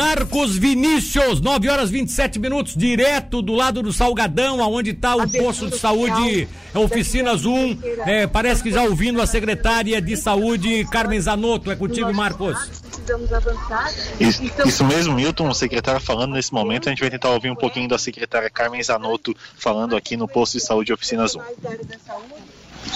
Marcos Vinícius, 9 horas 27 minutos, direto do lado do Salgadão, aonde está o posto de saúde, Oficinas 1. É, parece que já ouvindo a secretária de saúde, Carmen Zanotto. É contigo, Marcos. Precisamos avançar. Isso, isso mesmo, Milton, o secretário falando nesse momento. A gente vai tentar ouvir um pouquinho da secretária Carmen Zanotto falando aqui no posto de saúde Oficinas 1.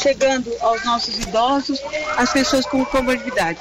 Chegando aos nossos idosos, as pessoas com comorbidade.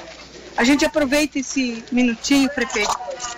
A gente aproveita esse minutinho, prefeito,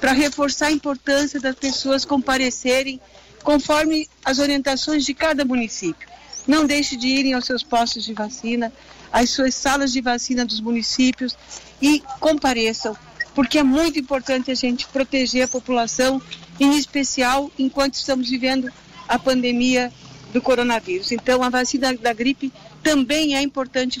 para reforçar a importância das pessoas comparecerem conforme as orientações de cada município. Não deixe de irem aos seus postos de vacina, às suas salas de vacina dos municípios e compareçam, porque é muito importante a gente proteger a população, em especial enquanto estamos vivendo a pandemia do coronavírus. Então, a vacina da gripe também é importante e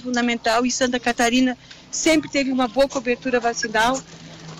fundamental e Santa Catarina sempre teve uma boa cobertura vacinal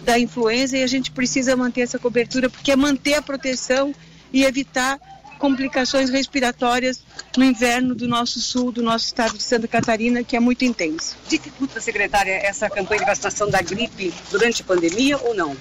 da influenza e a gente precisa manter essa cobertura porque é manter a proteção e evitar complicações respiratórias no inverno do nosso sul, do nosso estado de Santa Catarina, que é muito intenso. Dificulta, secretária, essa campanha de vacinação da gripe durante a pandemia ou não?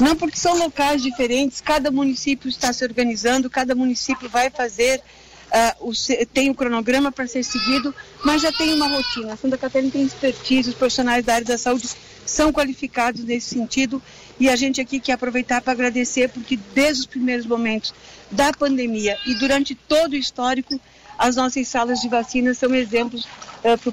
Não, porque são locais diferentes, cada município está se organizando, cada município vai fazer Uh, o, tem o um cronograma para ser seguido, mas já tem uma rotina. A Santa Catarina tem expertise, os profissionais da área da saúde são qualificados nesse sentido e a gente aqui quer aproveitar para agradecer porque desde os primeiros momentos da pandemia e durante todo o histórico, as nossas salas de vacina são exemplos uh, para o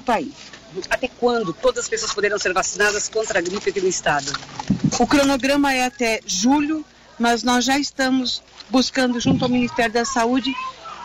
país. Até quando todas as pessoas poderão ser vacinadas contra a gripe aqui no estado? O cronograma é até julho, mas nós já estamos buscando junto ao Ministério da Saúde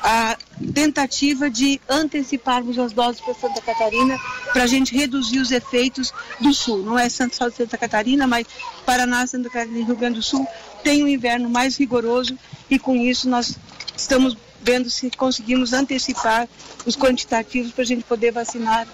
a tentativa de anteciparmos as doses para Santa Catarina para a gente reduzir os efeitos do sul. Não é só Santa Catarina, mas Paraná, Santa Catarina e Rio Grande do Sul tem um inverno mais rigoroso e com isso nós estamos vendo se conseguimos antecipar os quantitativos para a gente poder vacinar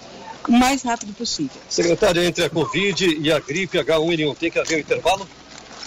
o mais rápido possível. Secretária, entre a Covid e a gripe H1N1 tem que haver um intervalo?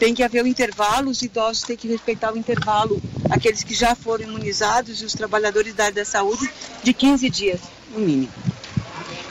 Tem que haver o um intervalo, os idosos têm que respeitar o intervalo, aqueles que já foram imunizados e os trabalhadores da área da saúde, de 15 dias, no mínimo.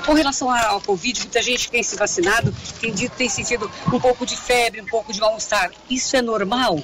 Com relação ao Covid, muita gente tem se vacinado, tem dito tem sentido um pouco de febre, um pouco de mal-estar. Isso é normal?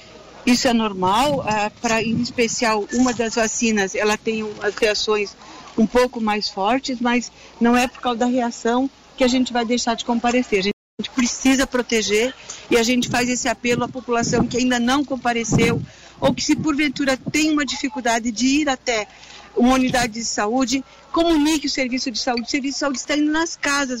Isso é normal, ah, para em especial uma das vacinas, ela tem as reações um pouco mais fortes, mas não é por causa da reação que a gente vai deixar de comparecer gente precisa proteger e a gente faz esse apelo à população que ainda não compareceu ou que se porventura tem uma dificuldade de ir até uma unidade de saúde, comunique o serviço de saúde. O serviço de saúde está indo nas casas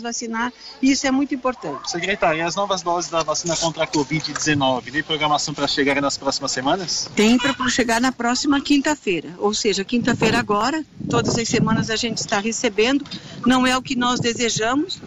vacinar e isso é muito importante. Secretária, e as novas doses da vacina contra a Covid-19, tem programação para chegar nas próximas semanas? Tem para chegar na próxima quinta-feira, ou seja, quinta-feira agora, todas as semanas a gente está recebendo, não é o que nós desejamos,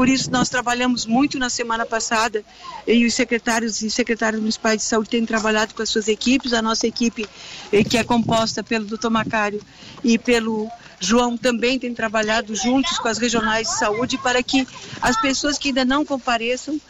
por isso, nós trabalhamos muito na semana passada e os secretários e secretárias municipais de saúde têm trabalhado com as suas equipes. A nossa equipe, eh, que é composta pelo doutor Macário e pelo João, também tem trabalhado juntos com as regionais de saúde para que as pessoas que ainda não compareçam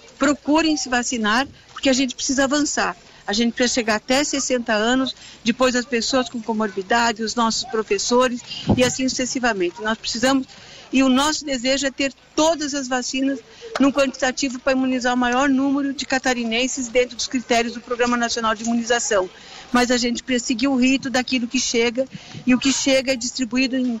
procurem se vacinar, porque a gente precisa avançar. A gente precisa chegar até 60 anos, depois as pessoas com comorbidade, os nossos professores e assim sucessivamente. Nós precisamos e o nosso desejo é ter todas as vacinas num quantitativo para imunizar o maior número de catarinenses dentro dos critérios do Programa Nacional de Imunização. Mas a gente precisa seguir o rito daquilo que chega, e o que chega é distribuído em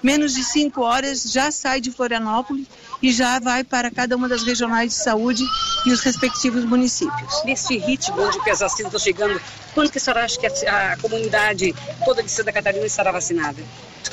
menos de cinco horas, já sai de Florianópolis e já vai para cada uma das regionais de saúde e os respectivos municípios. Nesse ritmo onde as vacinas estão chegando, quando que a senhora acha que a, a comunidade toda de Santa Catarina estará vacinada?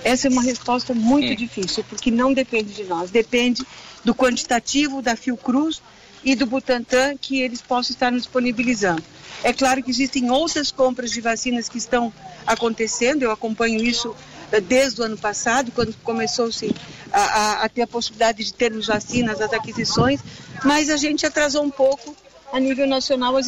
Essa é uma resposta muito é. difícil, porque não depende de nós, depende do quantitativo da Fiocruz e do Butantan que eles possam estar nos disponibilizando. É claro que existem outras compras de vacinas que estão acontecendo, eu acompanho isso eh, desde o ano passado, quando começou-se a, a, a, ter a possibilidade de termos vacinas, as aquisições, mas a gente atrasou um pouco a nível nacional as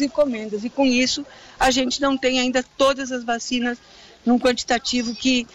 encomendas e com isso a gente não tem ainda todas as vacinas num quantitativo que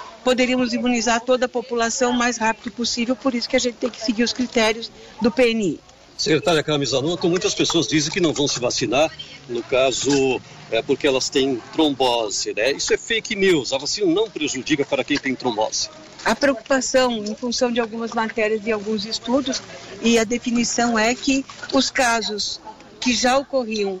poderíamos imunizar toda a população o mais rápido possível, por isso que a gente tem que seguir os critérios do PNI. Secretária Camisa muitas pessoas dizem que não vão se vacinar, no caso, é porque elas têm trombose, né? Isso é fake news, a vacina não prejudica para quem tem trombose. A preocupação, em função de algumas matérias e alguns estudos, e a definição é que os casos que já ocorriam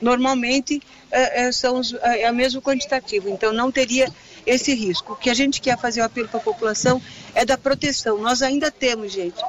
normalmente é, são os, é, o mesmo quantitativo, então não teria esse risco. O que a gente quer fazer o apelo para a população é da proteção. Nós ainda temos, gente,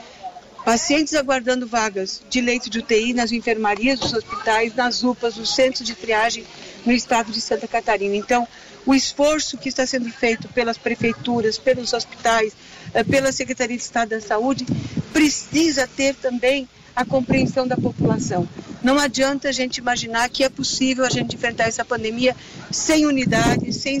pacientes aguardando vagas de leito de UTI nas enfermarias dos hospitais, nas UPAs, nos centros de triagem no estado de Santa Catarina. Então, o esforço que está sendo feito pelas prefeituras, pelos hospitais, eh, pela Secretaria de Estado da Saúde, precisa ter também a compreensão da população. Não adianta a gente imaginar que é possível a gente enfrentar essa pandemia sem unidade, sem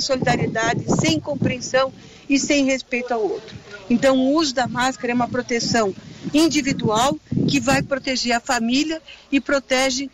solidariedade, sem compreensão e sem respeito ao outro. Então, o uso da máscara é uma proteção individual que vai proteger a família e protege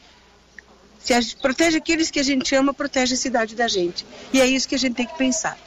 se a protege aqueles que a gente ama, protege a cidade da gente. E é isso que a gente tem que pensar.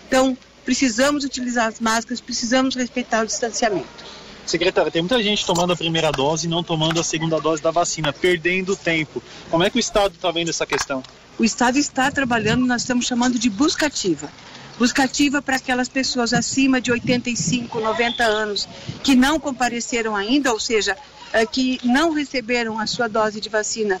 Então, precisamos utilizar as máscaras, precisamos respeitar o distanciamento. Secretária, tem muita gente tomando a primeira dose e não tomando a segunda dose da vacina, perdendo tempo. Como é que o Estado está vendo essa questão? O Estado está trabalhando, nós estamos chamando de busca ativa. Busca ativa para aquelas pessoas acima de 85, 90 anos que não compareceram ainda, ou seja, eh, que não receberam a sua dose de vacina.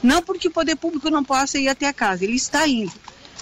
Não porque o poder público não possa ir até a casa, ele está indo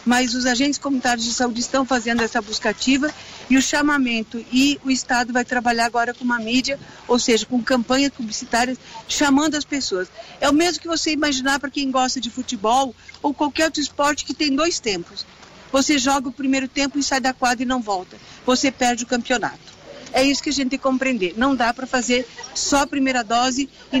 mas os agentes comunitários de saúde estão fazendo essa busca ativa e o chamamento e o Estado vai trabalhar agora com uma mídia, ou seja, com campanhas publicitárias chamando as pessoas. É o mesmo que você imaginar para quem gosta de futebol ou qualquer outro esporte que tem dois tempos. Você joga o primeiro tempo e sai da quadra e não volta. Você perde o campeonato. É isso que a gente tem que compreender. Não dá para fazer só a primeira dose e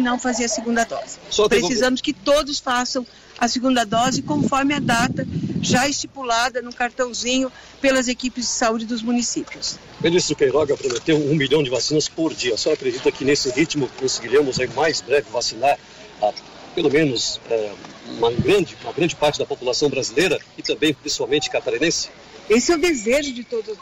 não fazer a segunda dose. Precisamos que todos façam a segunda dose conforme a data já estipulada no cartãozinho pelas equipes de saúde dos municípios. Ministro Queiroga prometeu um milhão de vacinas por dia. A senhora acredita que nesse ritmo conseguiremos aí, mais breve vacinar a, pelo menos é, uma, grande, uma grande parte da população brasileira e também principalmente catarinense? Esse é o desejo de todos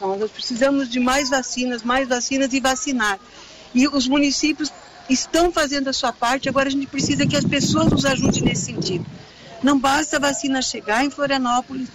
nós. Nós precisamos de mais vacinas, mais vacinas e vacinar. E os municípios estão fazendo a sua parte, agora a gente precisa que as pessoas nos ajudem nesse sentido. Não basta a vacina chegar em Florianópolis,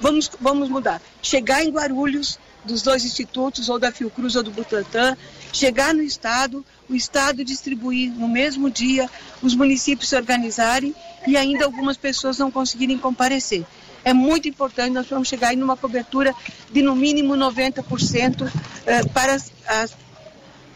vamos, vamos mudar. Chegar em Guarulhos, dos dois institutos, ou da Fiocruz ou do Butantan, chegar no Estado, o Estado distribuir no mesmo dia, os municípios se organizarem e ainda algumas pessoas não conseguirem comparecer. É muito importante, nós vamos chegar em uma cobertura de no mínimo 90% eh, para as, as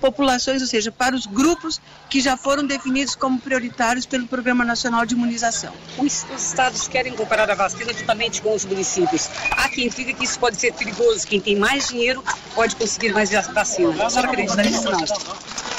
populações, ou seja, para os grupos que já foram definidos como prioritários pelo Programa Nacional de Imunização. Os, os estados querem comparar a vacina juntamente com os municípios. Há quem diga que isso pode ser perigoso. Quem tem mais dinheiro pode conseguir mais vacina. A senhora acredita nisso? Não.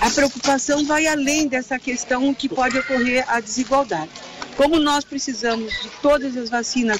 A preocupação vai além dessa questão que pode ocorrer a desigualdade. Como nós precisamos de todas as vacinas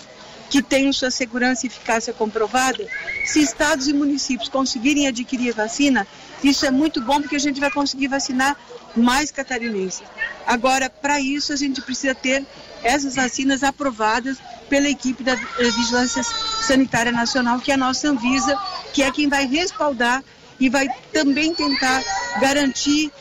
que tenham sua segurança e eficácia comprovada, se estados e municípios conseguirem adquirir vacina, isso é muito bom porque a gente vai conseguir vacinar mais catarinenses. Agora, para isso, a gente precisa ter essas vacinas aprovadas pela equipe da Vigilância Sanitária Nacional, que é a nossa Anvisa, que é quem vai respaldar e vai também tentar garantir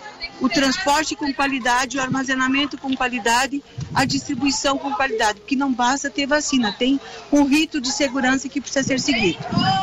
o transporte com qualidade, o armazenamento com qualidade, a distribuição com qualidade, porque não basta ter vacina, tem um rito de segurança que precisa ser seguido.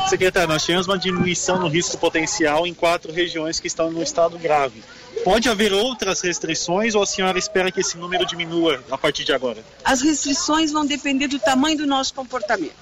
Secretário, nós tivemos uma diminuição no risco potencial em quatro regiões que estão no estado grave. Pode haver outras restrições ou a senhora espera que esse número diminua a partir de agora? As restrições vão depender do tamanho do nosso comportamento.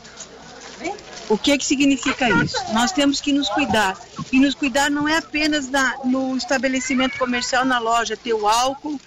O que, que significa isso? Nós temos que nos cuidar. E nos cuidar não é apenas na, no estabelecimento comercial, na loja, ter o álcool,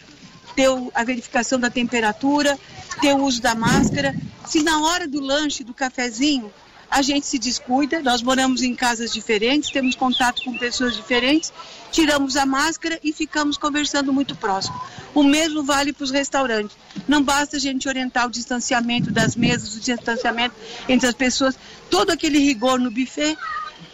ter a verificação da temperatura, ter o uso da máscara. Se na hora do lanche, do cafezinho, a gente se descuida, nós moramos em casas diferentes, temos contato com pessoas diferentes, tiramos a máscara e ficamos conversando muito próximo. O mesmo vale para os restaurantes. Não basta a gente orientar o distanciamento das mesas, o distanciamento entre as pessoas, todo aquele rigor no buffet,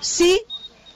se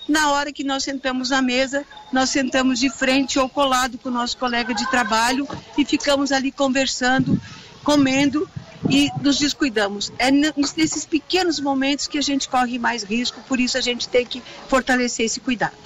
na hora que nós sentamos na mesa, nós sentamos de frente ou colado com o nosso colega de trabalho e ficamos ali conversando, comendo e nos descuidamos. É nesses pequenos momentos que a gente corre mais risco, por isso a gente tem que fortalecer esse cuidado.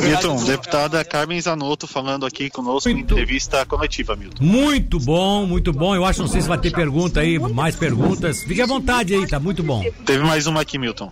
Milton, deputada Carmen Zanotto falando aqui conosco muito, em entrevista coletiva, Milton. Muito bom, muito bom. Eu acho, não sei se vai ter pergunta aí, mais perguntas. Fique à vontade aí, tá muito bom. Teve mais uma aqui, Milton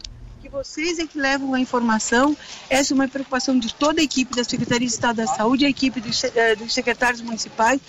vocês é que levam a informação. Essa é uma preocupação de toda a equipe da Secretaria de Estado da Saúde, a equipe dos, eh, dos secretários municipais,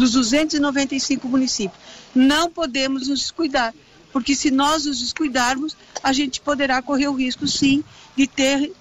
dos 295 municípios. Não podemos nos descuidar, porque se nós nos descuidarmos, a gente poderá correr o risco, sim, de ter uh,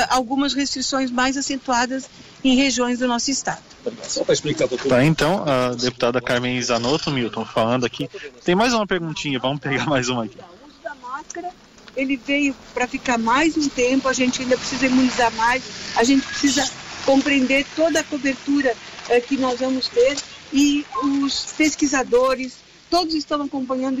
algumas restrições mais acentuadas em regiões do nosso estado. Só para explicar, doutor. Tá, então, a deputada Carmen Zanotto, Milton, falando aqui. Tem mais uma perguntinha, vamos pegar mais uma aqui. O uso da máscara, ele veio para ficar mais um tempo, a gente ainda precisa imunizar mais, a gente precisa compreender toda a cobertura eh, que nós vamos ter e os pesquisadores, todos estão acompanhando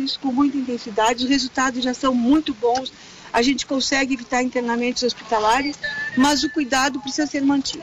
isso com muita intensidade, os resultados já são muito bons, a gente consegue evitar internamentos hospitalares, mas o cuidado precisa ser mantido.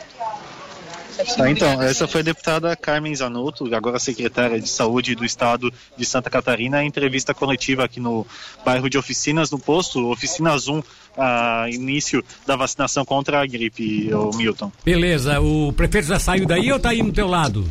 Tá, então, essa foi a deputada Carmen Zanotto, agora secretária de Saúde do Estado de Santa Catarina, em entrevista coletiva aqui no bairro de Oficinas, no posto Oficinas 1, a início da vacinação contra a gripe, o Milton. Beleza, o prefeito já saiu daí ou está aí no teu lado?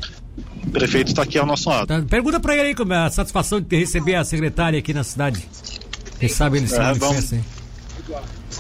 O prefeito está aqui ao nosso lado. Tá, pergunta para ele aí como é a satisfação de receber a secretária aqui na cidade. Quem sabe ele se é, vamos... hein?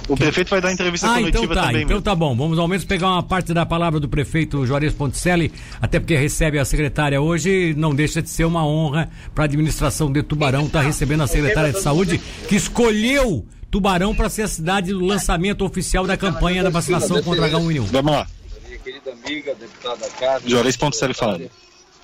O prefeito vai dar entrevista ah, coletiva então tá, também. Então tá bom. Vamos ao menos pegar uma parte da palavra do prefeito Juarez Ponticelli, até porque recebe a secretária hoje. Não deixa de ser uma honra para a administração de Tubarão estar tá recebendo a secretária de saúde que escolheu Tubarão para ser a cidade do lançamento oficial da campanha da vacinação contra H1N1. Vamos lá. Minha querida amiga, deputada Carmen. Juarez Ponticelli falando.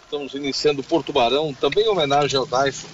Estamos iniciando por Tubarão, também em homenagem ao Daifo,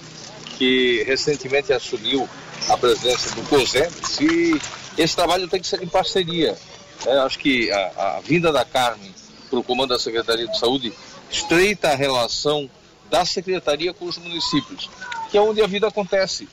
que recentemente assumiu a presidência do COSENTES e esse trabalho tem que ser em parceria. É, acho que a, a vinda da Carmen para o comando da Secretaria de Saúde estreita a relação da Secretaria com os municípios, que é onde a vida acontece.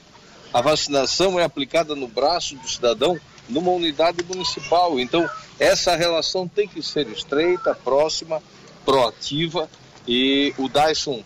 A vacinação é aplicada no braço do cidadão numa unidade municipal. Então, essa relação tem que ser estreita, próxima, proativa e o Dyson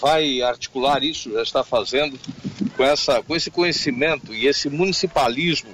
vai articular isso, já está fazendo, com, essa, com esse conhecimento e esse municipalismo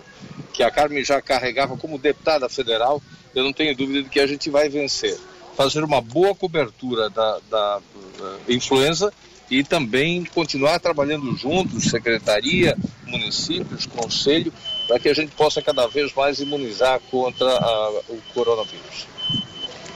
que a Carmen já carregava como deputada federal, eu não tenho dúvida de que a gente vai vencer. Fazer uma boa cobertura da, da, da influenza e também continuar trabalhando juntos, secretaria, municípios, conselho, para que a gente possa cada vez mais imunizar contra a, o coronavírus.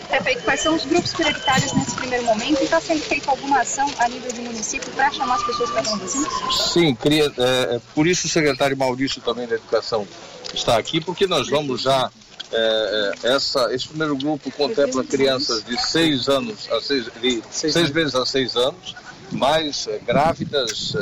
Prefeito, quais são os grupos prioritários nesse primeiro momento? E está sendo feita alguma ação a nível de município para chamar as pessoas para tomar vacina? Sim, queria, é, é, por isso o secretário Maurício também da Educação está aqui, porque nós vamos já. É, é essa, esse primeiro grupo contempla crianças de seis anos a seis, de seis meses a seis anos, mais é, grávidas,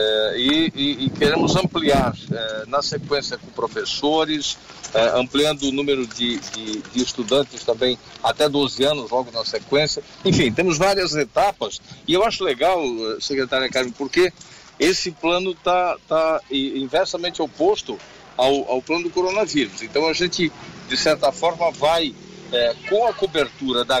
e, e, e, queremos ampliar é, na sequência com professores, é, ampliando o número de, de, de, estudantes também até 12 anos, logo na sequência. Enfim, temos várias etapas e eu acho legal, eh, secretária Carmen, porque esse plano está tá inversamente oposto ao, ao plano do coronavírus. Então a gente, de certa forma, vai é, com a cobertura da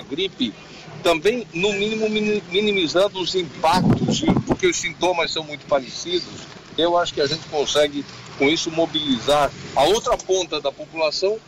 gripe também, no mínimo, minimizando os impactos, porque os sintomas são muito parecidos. Eu acho que a gente consegue, com isso, mobilizar a outra ponta da população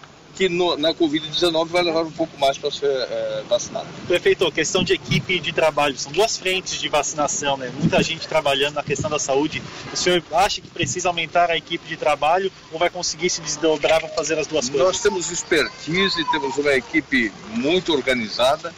que no, na Covid-19 vai levar um pouco mais para ser é, vacinado. Prefeito, questão de equipe de trabalho, são duas frentes de vacinação, né? Muita gente trabalhando na questão da saúde. O senhor acha que precisa aumentar a equipe de trabalho ou vai conseguir se desdobrar para fazer as duas coisas? Nós temos expertise, temos uma equipe muito organizada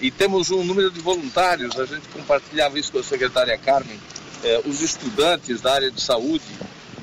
e temos um número de voluntários, a gente compartilhava isso com a secretária Carmen, é, os estudantes da área de saúde,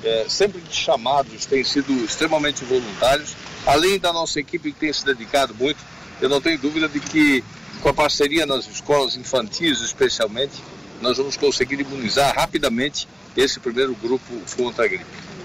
é, sempre chamados, têm sido extremamente voluntários, além da nossa equipe que tem se dedicado muito, eu não tenho dúvida de que com a parceria nas escolas infantis especialmente, nós vamos conseguir imunizar rapidamente esse primeiro grupo contra a gripe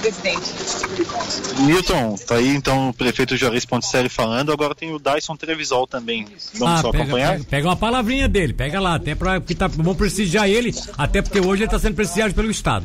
presidente. Milton, tá aí então o prefeito Juarez Ponticelli falando, agora tem o Dyson Trevisol também. Vamos ah, só pega, acompanhar? Pega, pega, uma palavrinha dele, pega lá, até para que tá, vamos prestigiar ele, até porque hoje ele está sendo prestigiado pelo Estado.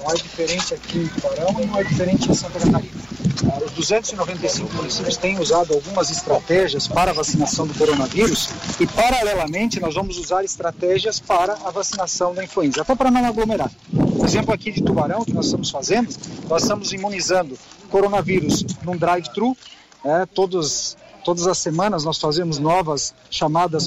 Não é diferente aqui em Tubarão e não é diferente em Santa Catarina. Os 295 municípios têm usado algumas estratégias para a vacinação do coronavírus e, paralelamente, nós vamos usar estratégias para a vacinação da influenza, até para não aglomerar. Por exemplo, aqui de Tubarão, que nós estamos fazendo, nós estamos imunizando coronavírus num drive-thru, né, todos Todas as semanas nós fazemos novas chamadas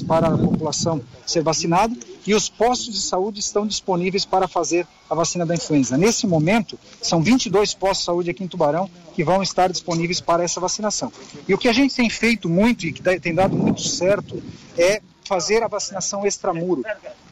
para a população ser vacinada e os postos de saúde estão disponíveis para fazer a vacina da influenza. Nesse momento, são 22 postos de saúde aqui em Tubarão que vão estar disponíveis para essa vacinação. E o que a gente tem feito muito e que tem dado muito certo é fazer a vacinação extramuro.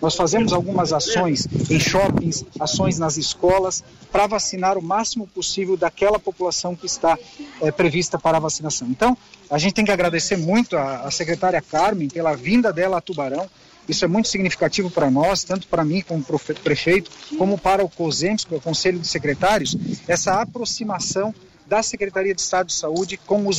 Nós fazemos algumas ações em shoppings, ações nas escolas, para vacinar o máximo possível daquela população que está é, prevista para a vacinação. Então, a gente tem que agradecer muito a secretária Carmen pela vinda dela a Tubarão. Isso é muito significativo para nós, tanto para mim como prefeito, como para o COSEMS, que é o Conselho de Secretários, essa aproximação da Secretaria de Estado de Saúde com os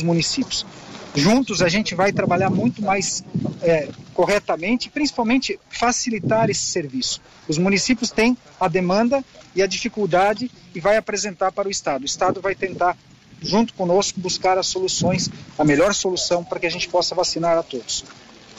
municípios. Juntos a gente vai trabalhar muito mais é, corretamente, principalmente facilitar esse serviço. Os municípios têm a demanda e a dificuldade e vai apresentar para o Estado. O Estado vai tentar, junto conosco, buscar as soluções, a melhor solução para que a gente possa vacinar a todos.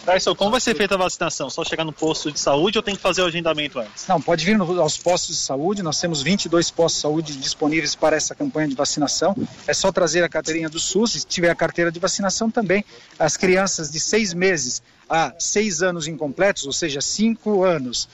Tyson, como vai ser feita a vacinação? Só chegar no posto de saúde ou tem que fazer o agendamento antes? Não, pode vir no, aos postos de saúde. Nós temos 22 postos de saúde disponíveis para essa campanha de vacinação. É só trazer a carteirinha do SUS. Se tiver a carteira de vacinação também, as crianças de seis meses a seis anos incompletos, ou seja, cinco anos,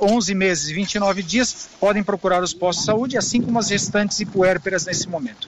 uh, 11 meses e 29 dias, podem procurar os postos de saúde, assim como as restantes e puérperas nesse momento.